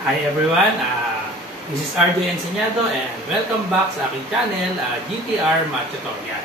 Hi everyone, uh, this is RJ Enseñado and welcome back sa aking channel, uh, GTR Math Tutorial.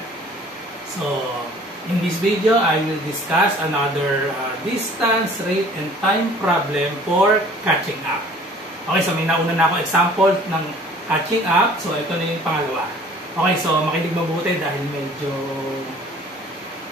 So, in this video, I will discuss another uh, distance, rate, and time problem for catching up. Okay, so may nauna na ako example ng catching up. So, ito na yung pangalawa. Okay, so makinig mabuti dahil medyo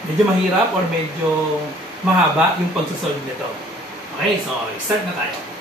medyo mahirap or medyo mahaba yung pagsusolve nito. Okay, so start na tayo.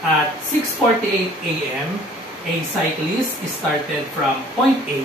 At 6.48 a.m., a cyclist started from point A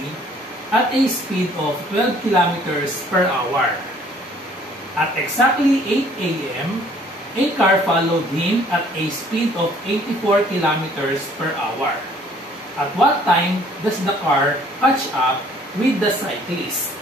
at a speed of 12 kilometers per hour. At exactly 8 a.m., a car followed him at a speed of 84 kilometers per hour. At what time does the car catch up with the cyclist?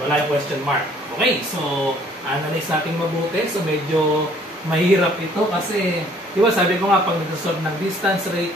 Wala yung question mark. Okay, so analyze natin mabuti. So medyo mahirap ito kasi, di ba sabi ko nga pag nag-solve ng distance rate,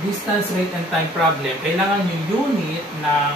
distance rate and time problem, kailangan yung unit ng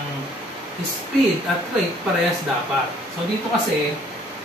speed at rate parehas dapat. So dito kasi,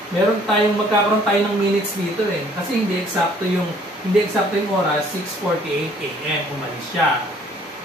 meron tayong magkakaroon tayo ng minutes dito eh. Kasi hindi eksakto yung hindi eksakto yung oras, 6:48 AM umalis siya.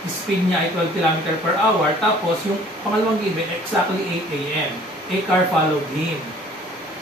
Speed niya ay 12 km per hour. Tapos yung pangalawang given, exactly 8 AM. A car followed him.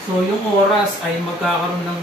So yung oras ay magkakaroon ng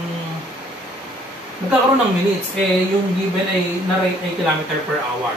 magkakaroon ng minutes. Eh yung given ay na-rate ay kilometer per hour.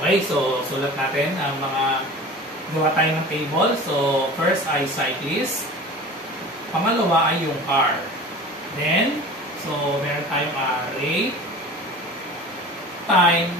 Okay, so sulat natin ang mga gawa tayo ng table. So first ay cyclist. Pangalawa ay yung car. Then, so meron tayong uh, rate, time,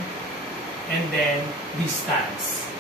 and then distance.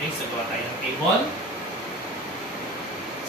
Okay, so gawa tayo ng table.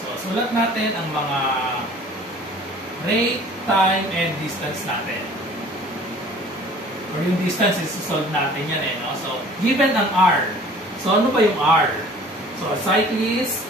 So, sulat natin ang mga rate, time, and distance natin. Or yung distance is solve natin yan eh, no? So, given ang R. So, ano ba yung R? So, a cyclist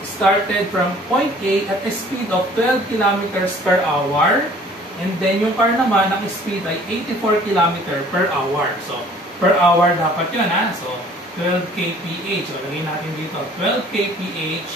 started from point A at a speed of 12 kilometers per hour. And then, yung car naman, ang speed ay 84 km per hour. So, per hour dapat yun, ha? So, 12 kph. So, lagay natin dito, 12 kph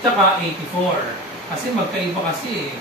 tsaka 84. Kasi magkaiba kasi eh.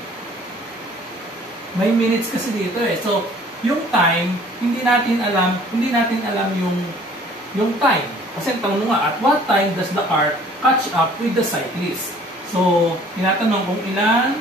May minutes kasi dito eh. So, yung time, hindi natin alam, hindi natin alam yung yung time. Kasi tanong nga, at what time does the car catch up with the cyclist? So, tinatanong kung ilan,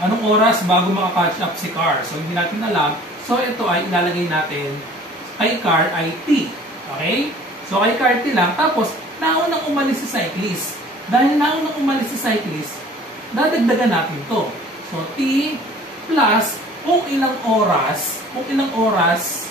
anong oras bago maka-catch up si car. So, hindi natin alam. So, ito ay ilalagay natin kay car ay T. Okay? So, kay car T lang. Tapos, naunang umalis si cyclist. Dahil naunang umalis si cyclist, dadagdagan natin to. So, T plus kung ilang oras, kung ilang oras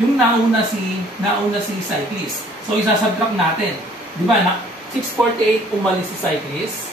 yung nauna si nauna si cyclist. So, isasubtract natin. Di ba? Na 6.48 umalis si cyclist.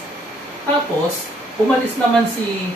Tapos, umalis naman si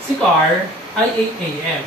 si car ay 8 a.m.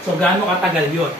So, gaano katagal yun?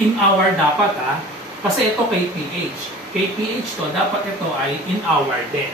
In hour dapat ah. Kasi ito kph. kph to, dapat ito ay in hour din.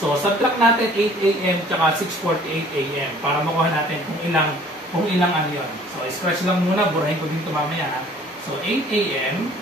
So, subtract natin 8 a.m. tsaka 6.48 a.m. para makuha natin kung ilang kung ilang ano yun. So, scratch lang muna. Burahin ko din ito mamaya. Ha? So, 8 a.m.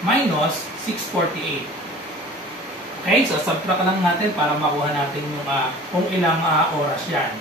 minus 6.48. Okay? So, subtract lang natin para makuha natin yung uh, kung ilang uh, oras yan.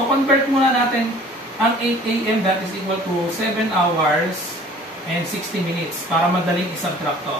So, convert muna natin ang 8 a.m. that is equal to 7 hours and 60 minutes para madaling isubtract to.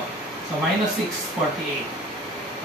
So, minus 6.48.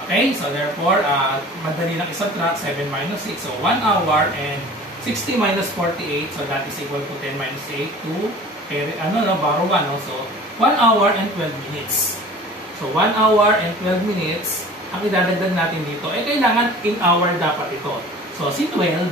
Okay? So, therefore, uh, madali lang isubtract 7 minus 6. So, 1 hour and 60 minus 48. So, that is equal to 10 minus 8 to, ano, no, borrow 1. No? So, 1 hour and 12 minutes. So, 1 hour and 12 minutes, ang idadagdag natin dito, eh, kailangan in hour dapat ito. So, si 12,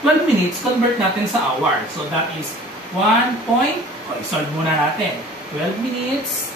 12 minutes, convert natin sa hour. So, that is 1 point, o, oh, muna natin. 12 minutes,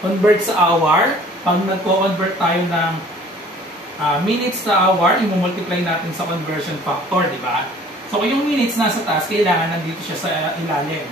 convert sa hour. Pag nagko-convert tayo ng uh, minutes sa hour, i-multiply natin sa conversion factor, di ba? So, yung minutes nasa taas, kailangan nandito siya sa ilalim.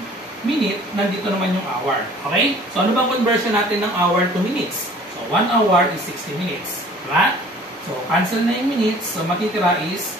Minute, nandito naman yung hour. Okay? So, ano bang conversion natin ng hour to minutes? So, 1 hour is 60 minutes. Diba? So, cancel na yung minutes. So, matitira is,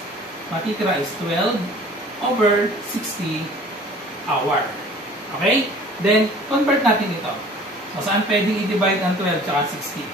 matitira is 12 over 60 hour. Okay? Then, convert natin ito. So, saan pwedeng i-divide ang 12 at 60?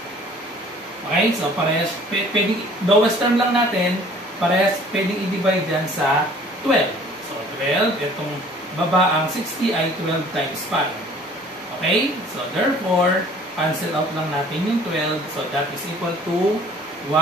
Okay? So, parehas, pwedeng, lowest term lang natin, parehas pwedeng i-divide yan sa 12. So 12, itong baba ang 60 ay 12 times 5. Okay? So therefore, cancel out lang natin yung 12. So that is equal to 1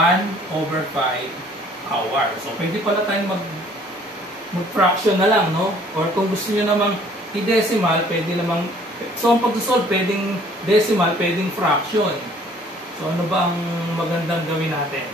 over 5 hour. So pwede pala tayong mag mag-fraction na lang, no? Or kung gusto niyo namang i-decimal, pwede namang So, ang pag-solve, pwedeng decimal, pwedeng fraction. So, ano ba ang magandang gawin natin?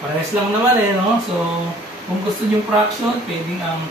Parehas lang naman eh, no? So, kung gusto niyo fraction, pwedeng ang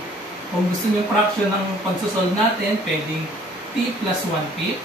kung gusto niyo fraction ng pag-solve natin, pwedeng t plus 1 p.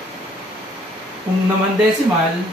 Kung naman decimal,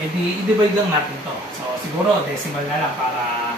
edi i-divide lang natin to. So, siguro decimal na lang para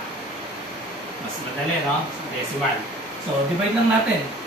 mas madali, no? So, decimal. So, divide lang natin.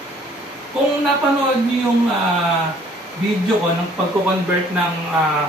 Kung napanood niyo yung uh, video ko ng pagko-convert ng uh,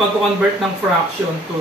pagko-convert ng fraction to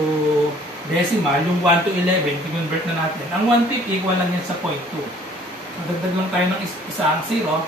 decimal, yung 1 to 11, i-convert na natin. Ang 1 fifth equal lang yan sa 0.2. So, dagdag lang tayo ng is isang 0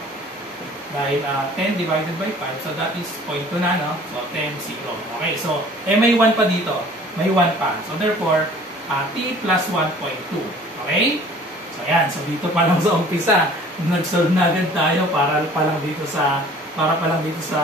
dahil uh, 10 divided by 5, so that is 0.2 na, no? So, 10, 0. Okay, so, eh may 1 pa dito. May 1 pa. So, therefore, uh, t plus 1.2. Okay? So, ayan. So, dito pa lang sa umpisa nag-solve na agad tayo para pa lang dito sa para pa lang dito sa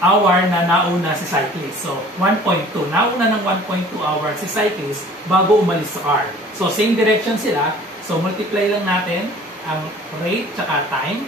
hour na nauna si cyclist. So, 1.2. Nauna ng 1.2 hour si cyclist bago umalis sa car. So, same direction sila. So, multiply lang natin ang rate tsaka time.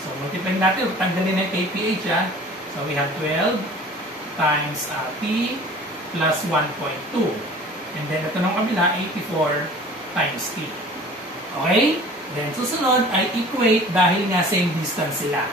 So, multiply natin. Tanggalin na yung kph ha. So, we have 12 times uh, t plus 1.2. And then, ito ng kabila, 84 times t. Okay? Then, susunod ay equate dahil nga same distance sila.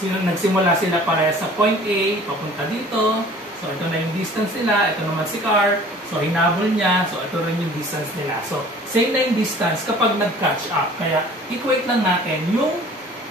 Sino, nagsimula sila para sa point A, papunta dito. So, ito na yung distance nila. Ito naman si car. So, hinabol niya. So, ito rin yung distance nila. So, same na yung distance kapag nag-catch up. Kaya, equate lang natin yung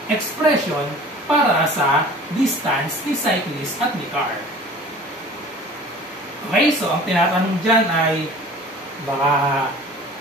expression para sa distance ni cyclist at ni car. Okay, so ang tinatanong dyan ay baka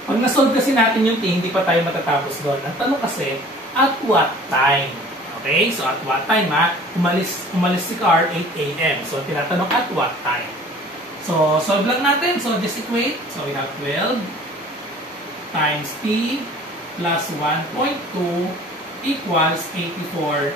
pag nasolve kasi natin yung T, hindi pa tayo matatapos doon. Ang tanong kasi, at what time? Okay, so at what time ha? Umalis, umalis si car 8 a.m. So tinatanong at what time? So solve lang natin. So just equate. So we have 12 times T plus 1.2 equals 84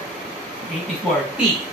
84T.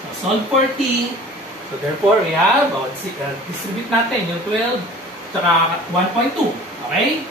So solve for T. So therefore we have, oh, uh, distribute natin yung 12 tsaka 1.2. Okay?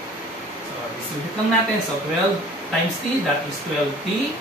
So, distribute lang natin. So, 12 times t, that is 12t,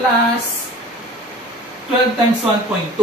plus 12 times 1.2.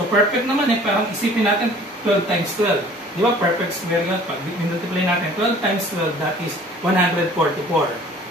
So, perfect naman eh. Parang isipin natin 12 times 12. Di ba? Perfect square yun. Pag multiply natin 12 times 12, that is 144.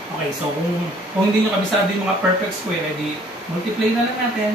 Okay, so kung, kung hindi nyo kabisado yung mga perfect square, edi multiply na lang natin.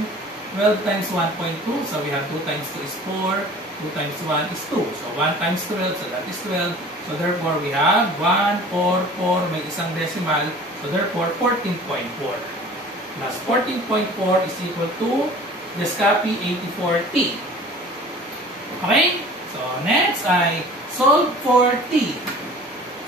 12 times 1.2, so we have 2 times 2 is 4, 2 times 1 is 2. So 1 times 12, so that is 12. So therefore, we have 1, 4, 4, may isang decimal. So therefore, 14.4. Plus 14.4 is equal to, just copy 84t. Okay? So next ay solve for t.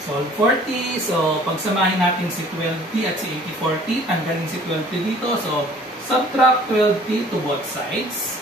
Solve for t. So pagsamahin natin si 12t at si 84t, tanggalin si 12t dito. So subtract 12t to both sides.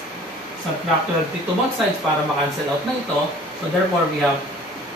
Subtract 12t to both sides para ma-cancel out na ito. So therefore, we have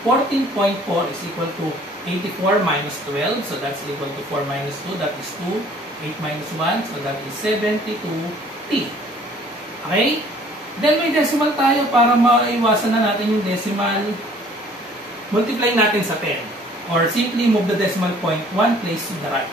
14.4 is equal to 84 minus 12. So that's equal to 4 minus 2. That is 2. 8 minus 1. So that is 72t. Okay? Then may decimal tayo para maiwasan na natin yung decimal. Multiply natin sa 10. Or simply move the decimal point one place to the right.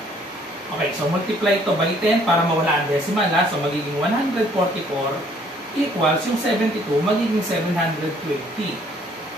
Okay, so multiply ito by 10 para mawala ang decimal. Ha? So magiging 144 equals yung 72 magiging 720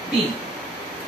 t.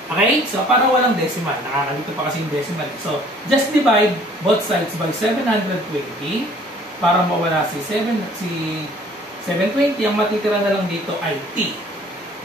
Okay? So, para walang decimal. Nakakalito pa kasi yung decimal. So, just divide both sides by 720 para mawala si 7 si 720. Ang matitira na lang dito ay t.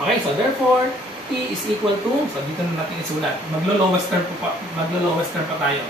Okay? So, therefore, t is equal to, so dito na natin isulat. Maglo-lowest term pa, maglo-lowest term pa tayo.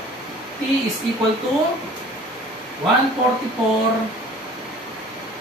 t is equal to 144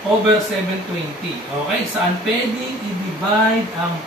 over 720. Okay? Saan pwedeng i-divide ang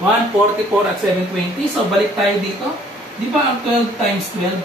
144 at 720. So, balik tayo dito. Di ba ang 12 times 12?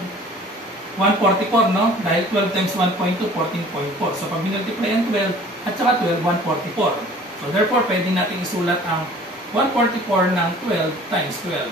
144, no? Dahil 12 times 1.2, 14.4. So, pag minultiply ang 12 at saka 12, 144. So, therefore, pwede natin isulat ang 144 ng 12 times 12.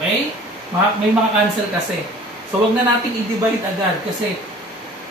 Okay? May mga cancel kasi. So, wag na nating i-divide agad kasi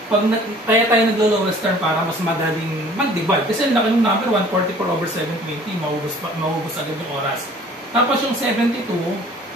pag na, kaya tayo naglo-lowest term para mas madaling mag-divide. Kasi laki ng number, 144 over 720, maubos, maubos agad yung oras. Tapos yung 72,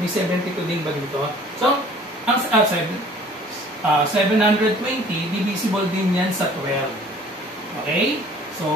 may 72 din ba dito? So, ang uh, seven, uh, 720, divisible din yan sa 12. Okay? So,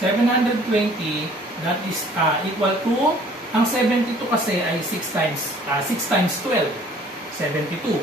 720, that is uh, equal to, ang 72 kasi ay 6 times, uh, 6 times 12, 72.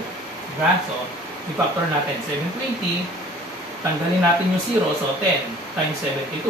Diba? So, i-factor natin 720, tanggalin natin yung 0, so 10 times 72.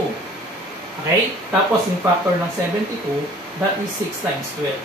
Okay? Tapos yung factor ng 72, that is 6 times 12.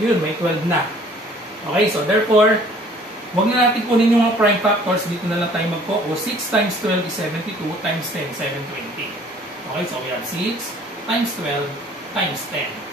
Yun, may 12 na. Okay, so therefore, huwag na natin kunin yung mga prime factors, dito na lang tayo mag-focus. 6 times 12 is 72, times 10, 720. Okay, so we have 6 times 12 times 10.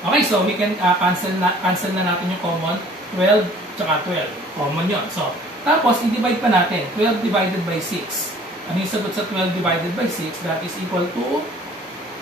Okay, so we can uh, cancel na cancel na natin yung common 12 tsaka 12. Common yun. So, tapos, i-divide pa natin. 12 divided by 6. Ano yung sagot sa 12 divided by 6? That is equal to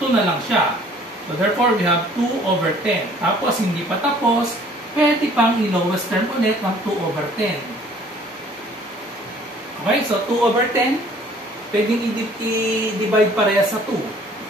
2 na lang siya. So, therefore, we have 2 over 10. Tapos, hindi pa tapos, pwede pang i-lowest term ulit ng 2 over 10. Okay, so 2 over 10, pwedeng i-divide pareha sa 2.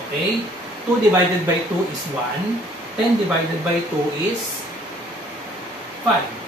Okay? 2 divided by 2 is 1. 10 divided by 2 is 5.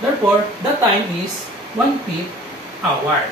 Therefore, the time is 1 fifth hour.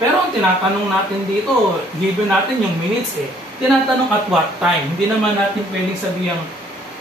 Pero ang tinatanong natin dito, given natin yung minutes eh, tinatanong at what time. Hindi naman natin pwedeng sabihin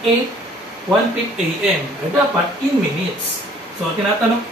8, 1 fifth a.m. Ay dapat in minutes. So, tinatanong,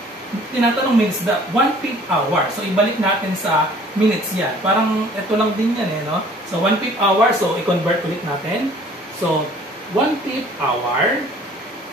tinatanong minutes the 1 fifth hour. So, ibalik natin sa minutes yan. Parang ito lang din yan eh, no? So, 1 fifth hour, so i-convert ulit natin. So, 1 fifth hour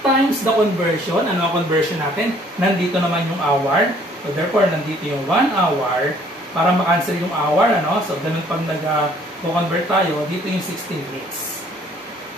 times the conversion. Ano ang conversion natin? Nandito naman yung hour. So therefore, nandito yung 1 hour para ma-cancel yung hour. Ano? So ganun pag nag-convert tayo, dito yung 16 minutes.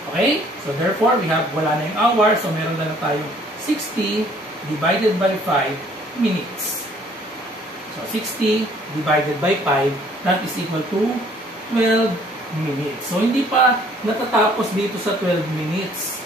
Okay? So therefore, we have wala na yung hour. So meron na lang tayong 60 divided by 5 minutes. So 60 divided by 5, that is equal to 12 minutes. So hindi pa natatapos dito sa 12 minutes.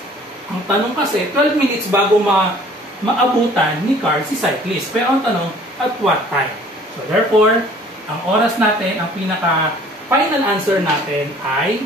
Ang tanong kasi, 12 minutes bago ma maabutan ni car si cyclist. Pero ang tanong, at what time? So therefore, ang oras natin, ang pinaka final answer natin ay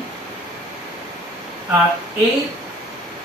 at 8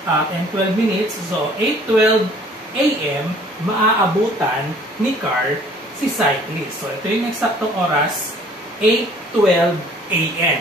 uh, and 12 minutes. So 8.12 a.m. maaabutan ni car si cyclist. So ito yung eksaktong oras, 8.12 a.m.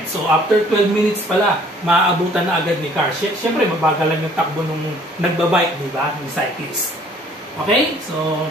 So, after 12 minutes pala, maaabutan na agad ni car. Siyempre, mabagal lang yung takbo nung nagbabike, di ba? Ni cyclist. Okay? So,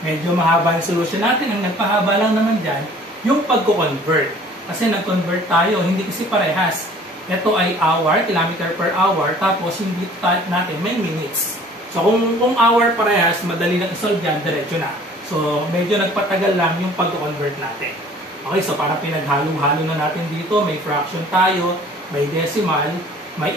medyo mahaba yung solution natin. Ang nagpahaba lang naman dyan, yung pagko-convert. Kasi nag-convert tayo, hindi kasi parehas. Ito ay hour, kilometer per hour, tapos hindi natin may minutes. So, kung, kung hour parehas, madali lang isolve yan, diretso na. So, medyo nagpatagal lang yung pag-convert natin. Okay, so para pinaghalo-halo na natin dito, may fraction tayo, may decimal, may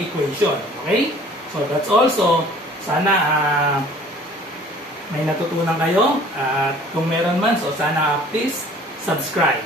equation. Okay? So that's also, sana uh, may natutunan kayo. At uh, kung meron man, so sana please subscribe,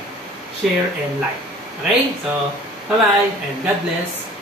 share, and like. Okay? So, bye-bye and God bless.